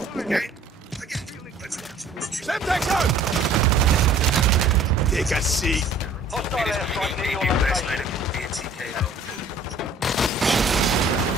Okay. I get feeling that's out! Take a seat. Hostile airstrike near your location.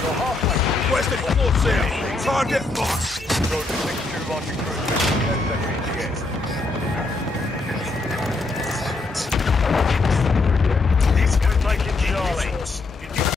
You're halfway. Western floor sale. Target lost. Roger 6-2 on recruitment.